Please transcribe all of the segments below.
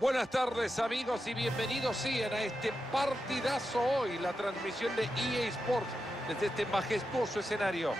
Buenas tardes amigos y bienvenidos sean a este partidazo hoy, la transmisión de EA Sports desde este majestuoso escenario.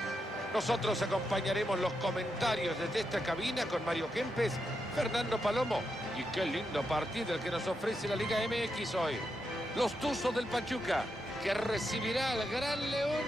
Nosotros acompañaremos los comentarios desde esta cabina con Mario Kempes, Fernando Palomo y qué lindo partido el que nos ofrece la Liga MX hoy. Los Tuzos del Pachuca, que recibirá al Gran León.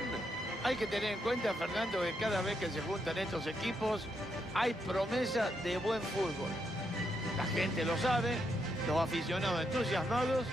Hay que tener en cuenta, Fernando, que cada vez que se juntan estos equipos hay promesa de buen fútbol. La gente lo sabe, los aficionados entusiasmados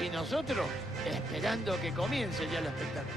y nosotros esperando que comience ya el espectáculo.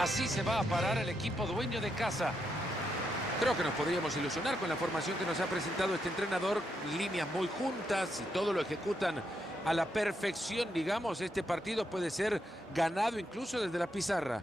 Así se va a parar el equipo dueño de casa. Creo que nos podríamos ilusionar con la formación que nos ha presentado este entrenador. Líneas muy juntas y todo lo ejecutan a la perfección, digamos. Este partido puede ser ganado incluso desde la pizarra.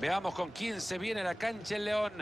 Veamos con quién se viene la cancha el León.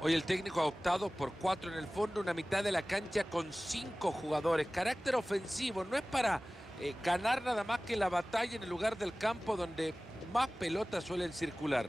Hoy el técnico ha optado por cuatro en el fondo, una mitad de la cancha con cinco jugadores. Carácter ofensivo, no es para eh, ganar nada más que la batalla en el lugar del campo donde más pelotas suelen circular.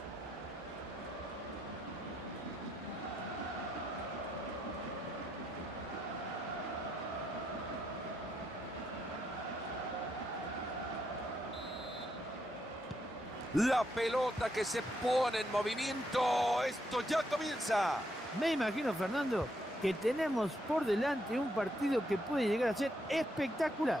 La pelota que se pone en movimiento. Esto ya comienza. Me imagino, Fernando, que tenemos por delante un partido que puede llegar a ser espectacular.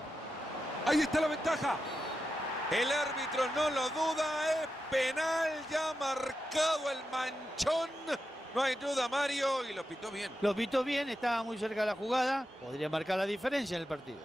Ahí está la ventaja. El árbitro no lo duda, es penal, ya marcado el manchón. No hay duda, Mario, y lo pitó bien. Lo pitó bien, estaba muy cerca de la jugada, podría marcar la diferencia en el partido.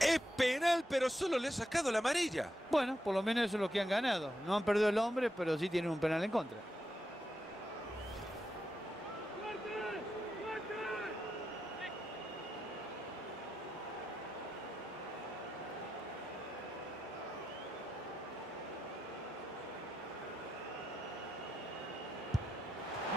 Es penal, pero solo le ha sacado la amarilla. Bueno, por lo menos eso es lo que han ganado. No han perdido el hombre, pero sí tienen un penal en contra.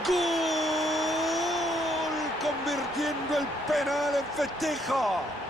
¡Gol! Convirtiendo el penal en festejo.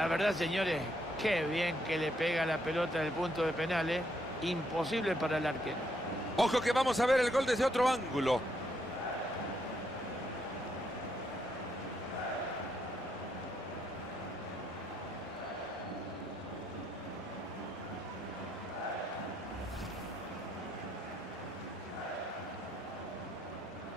La verdad, señores, qué bien que le pega la pelota en punto de penales. Imposible para el arquero. Ojo que vamos a ver el gol desde otro ángulo.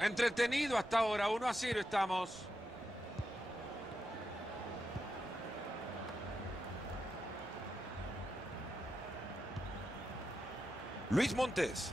Entretenido hasta ahora, 1 a 0 estamos. Luis Montes.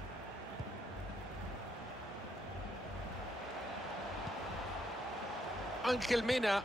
Ángel Mena.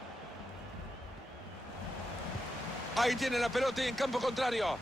Ahí tiene la pelota y en campo contrario.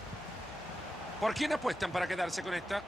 ¿Por quién apuestan para quedarse con esta?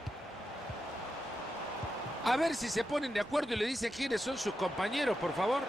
A ver si se ponen de acuerdo y le dicen quiénes son sus compañeros, por favor.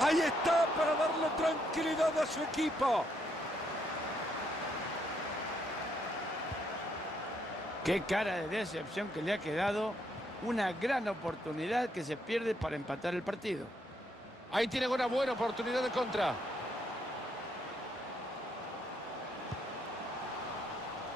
Ahí está para darle tranquilidad a su equipo. Qué cara de decepción que le ha quedado. Una gran oportunidad que se pierde para empatar el partido. Ahí tienen una buena oportunidad de contra.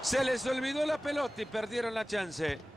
Se les olvidó la pelota y perdieron la chance.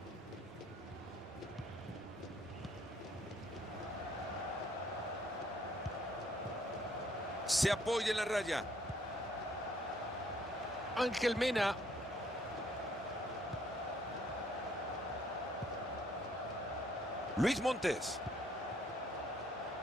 Se apoya en la raya. Ángel Mena. Luis Montes.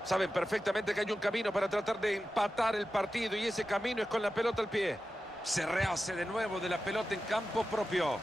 Saben perfectamente que hay un camino para tratar de empatar el partido y ese camino es con la pelota al pie. Se rehace de nuevo de la pelota en campo propio.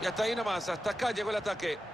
Y hasta ahí nomás, hasta acá llegó el ataque.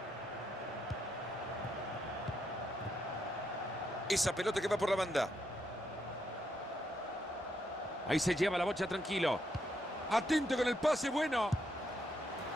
Esa pelota que va por la banda. Ahí se lleva la bocha tranquilo. Atento con el pase, bueno.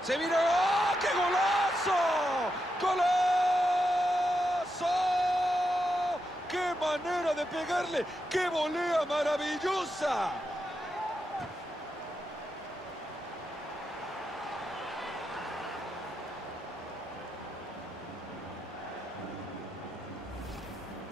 Se vino. ¡Oh, qué golazo! ¡Golazo! ¡Qué manera de pegarle! ¡Qué volea maravillosa!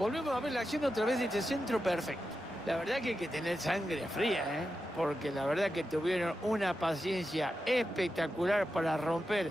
Volvemos a ver la acción otra vez de este centro perfecto. La verdad que hay que tener sangre fría, ¿eh? porque la verdad que tuvieron una paciencia espectacular para romper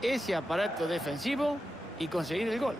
ese aparato defensivo y conseguir el gol.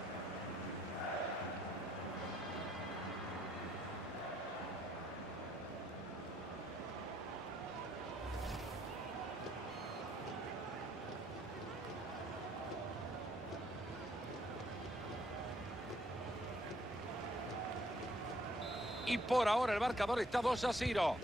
Por ahora el marcador está 2 a 0.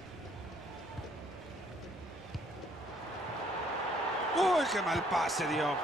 Uy, qué mal pase dio.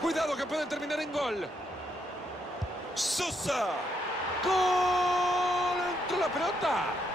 Cuidado que puede terminar en gol. Sosa. Gol. Entró la pelota.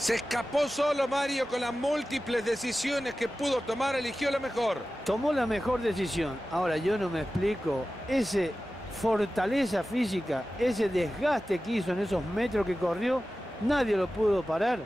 Se escapó solo Mario con las múltiples decisiones que pudo tomar, eligió la mejor. Tomó la mejor decisión. Ahora yo no me explico. Ese fortaleza física, ese desgaste que hizo en esos metros que corrió, nadie lo pudo parar.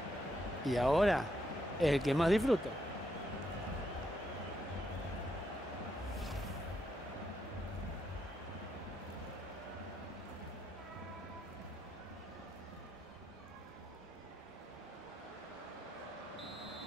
Y ahora es el que más disfruta.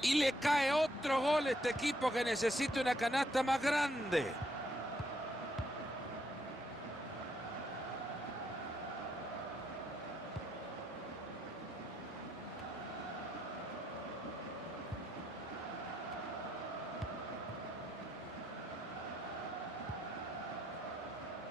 Y le cae otro gol este equipo que necesita una canasta más grande.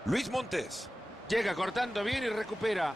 Luis Montes. Llega cortando bien y recupera.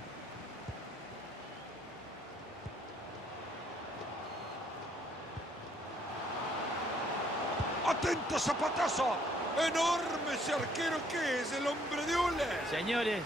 ¡Atento zapatazo! ¡Enorme ese arquero que es! ¡El hombre de hule! Señores,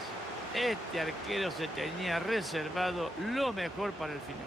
este arquero se tenía reservado lo mejor para el final.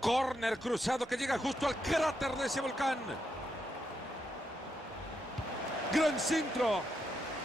Corner cruzado que llega justo al cráter de ese volcán. Gran centro.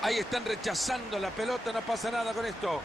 Ahí están rechazando la pelota, no pasa nada con esto.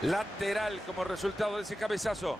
Lateral como resultado de ese cabezazo.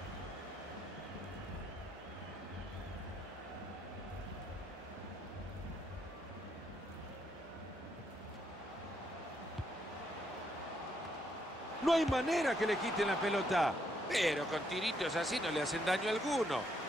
No hay manera que le quiten la pelota. Pero con tiritos así no le hacen daño alguno.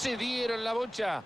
Se dieron la bocha.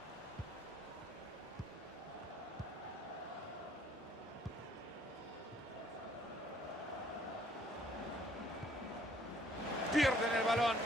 Pierden el balón.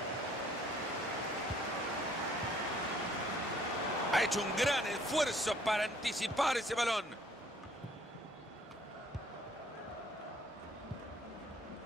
Ha hecho un gran esfuerzo para anticipar ese balón.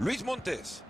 Luis Montes.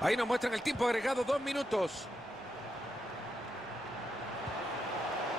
Ahí nos muestran el tiempo agregado, dos minutos.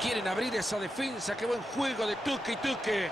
Quieren abrir esa defensa, qué buen juego de Tuque y Tuque.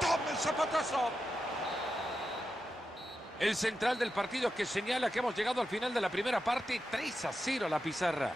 ¡Toma el zapatazo! El central del partido que señala que hemos llegado al final de la primera parte, 3 a 0 la pizarra.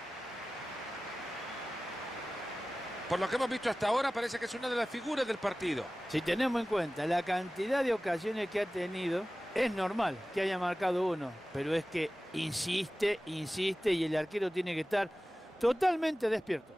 Por lo que hemos visto hasta ahora, parece que es una de las figuras del partido. Si tenemos en cuenta la cantidad de ocasiones que ha tenido, Es normal que haya marcado uno, pero es que insiste, insiste y el arquero tiene que estar totalmente despierto.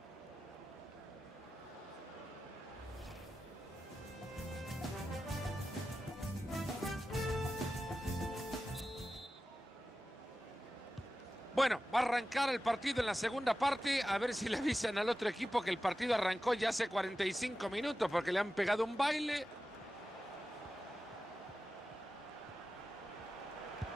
Bueno, va a arrancar el partido en la segunda parte. A ver si le avisan al otro equipo que el partido arrancó ya hace 45 minutos porque le han pegado un baile.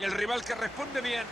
Y el rival que responde bien.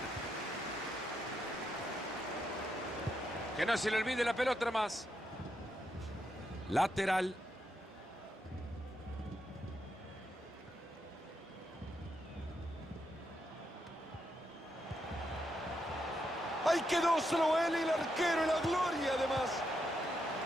Que no se le olvide la pelota más. Lateral. Ahí quedó solo él y el arquero y la gloria además.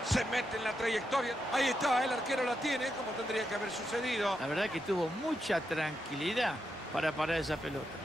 Se mete en la trayectoria. Ahí está, el arquero la tiene como tendría que haber sucedido. La verdad que tuvo mucha tranquilidad para parar esa pelota.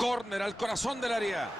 Córner al corazón del área.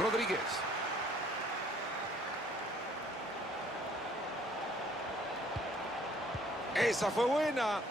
Rodríguez. Esa fue buena.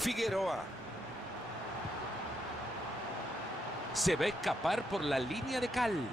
Figueroa. Se va a escapar por la línea de cal.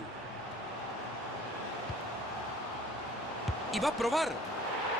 Y va a probar.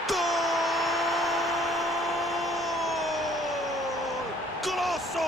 ¡Gol! ¡Goloso!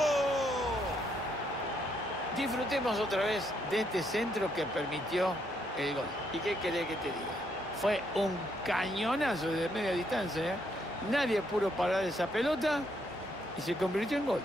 Disfrutemos otra vez de este centro que permitió el gol. ¿Y qué querés que te diga? Fue un cañonazo de media distancia. ¿eh? Nadie pudo parar esa pelota y se convirtió en gol.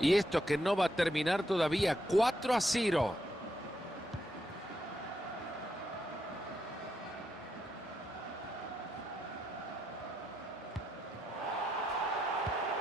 Y esto que no va a terminar todavía 4 a 0.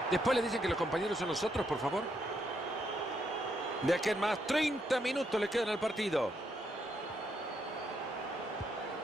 Después le dicen que los compañeros son nosotros, por favor. De aquí en más, 30 minutos le quedan al partido.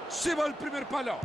Se va el primer palo.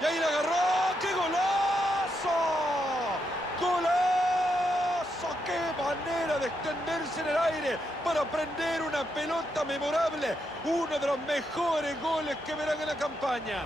Y ahí la agarró. ¡Qué golazo! ¡Golazo! ¡Qué manera de extenderse en el aire para prender una pelota memorable! Uno de los mejores goles que verán en la campaña.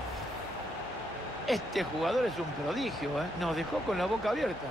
Este jugador es un prodigio, ¿eh? Nos dejó con la boca abierta.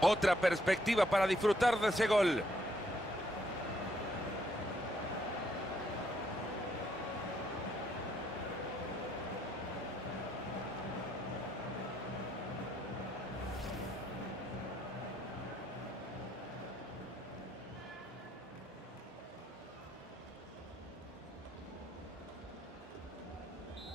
Otra perspectiva para disfrutar de ese gol.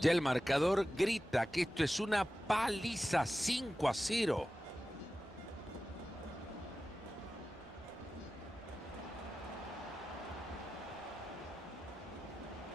Ya el marcador grita que esto es una paliza 5 a 0.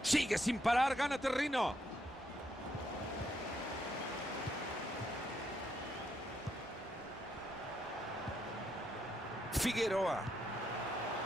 Sigue sin parar, gana Terrino. Figueroa.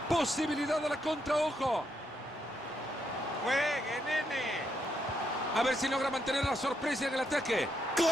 Posibilidad de la contra, ojo. Juegue, nene. A ver si logra mantener la sorpresa en el ataque. ¡Gol!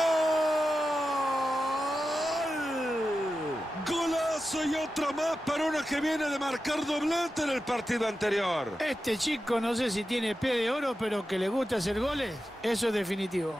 Golazo y otra más para uno que viene de marcar doblete en el partido anterior. Este chico no sé si tiene pie de oro, pero que le gusta hacer goles, eso es definitivo.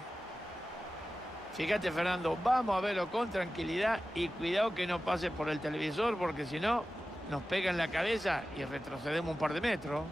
Fíjate, Fernando, vamos a verlo con tranquilidad y cuidado que no pase por el televisor, porque si no, nos pega en la cabeza y retrocedemos un par de metros.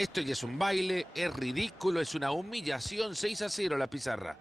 Esto ya es un baile, es ridículo, es una humillación. 6 a 0 la pizarra.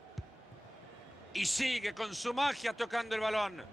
Y sigue con su magia tocando el balón.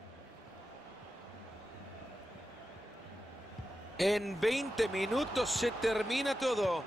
En 20 minutos se termina todo.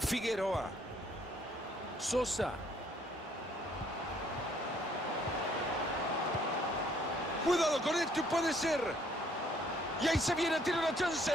Figueroa. Sosa. Cuidado con esto, puede ser. Y ahí se viene, tiene una chance.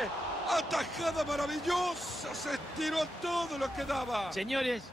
Atajada maravillosa. Se estiró todo lo que daba. Señores,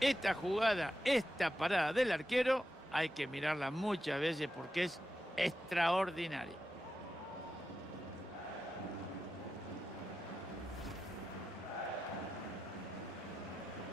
esta jugada, esta parada del arquero, hay que mirarla muchas veces porque es extraordinaria.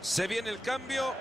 Se viene el cambio.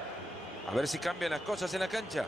A ver si cambian las cosas en la cancha.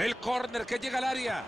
El córner que llega al área.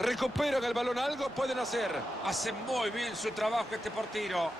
Recuperan el balón, algo pueden hacer. Hace muy bien su trabajo este portero.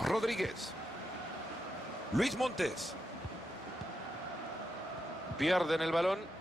Rodríguez. Luis Montes. Pierden el balón.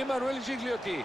Emanuel Gigliotti.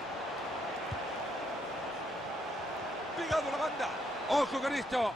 Pegado a la banda. Ojo con esto.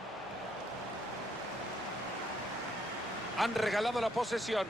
Han regalado la posesión.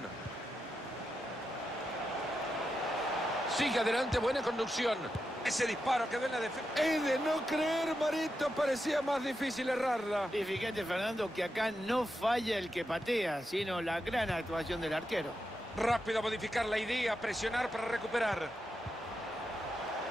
Sigue adelante, buena conducción. Ese disparo quedó en la defensa. Es de no creer, Marito. Parecía más difícil errarla. Y fíjate, Fernando, que acá no falla el que patea, sino la gran actuación del arquero. Rápido a modificar la idea, presionar para recuperar.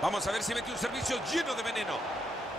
Vamos a ver si mete un servicio lleno de veneno.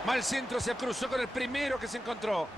Mal centro se cruzó con el primero que se encontró.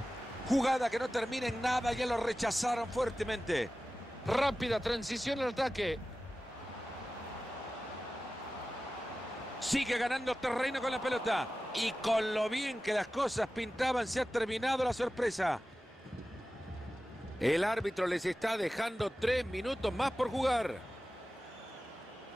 Jugada que no termina en nada, ya lo rechazaron fuertemente. Rápida transición al ataque. Sigue ganando terreno con la pelota. Y con lo bien que las cosas pintaban, se ha terminado la sorpresa. El árbitro les está dejando tres minutos más por jugar.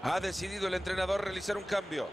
Ha decidido el entrenador realizar un cambio.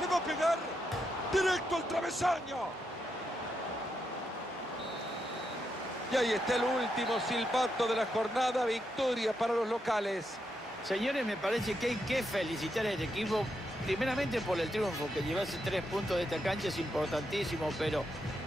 Le va a pegar directo al travesaño. Y ahí está el último silbato de la jornada. Victoria para los locales. Señores, me parece que hay que felicitar al equipo, primeramente por el triunfo, que llevarse tres puntos de esta cancha es importantísimo, pero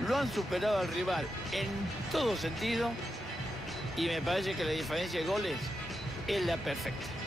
lo han superado al rival en todo sentido y me parece que la diferencia de goles es la perfecta.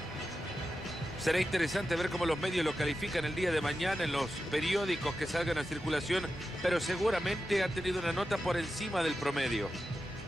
Será interesante ver cómo los medios lo califican el día de mañana en los periódicos que salgan a circulación, pero seguramente ha tenido una nota por encima del promedio.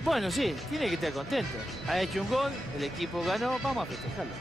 Bueno, sí, tiene que estar contento. Ha hecho un gol, el equipo ganó, vamos a festejarlo.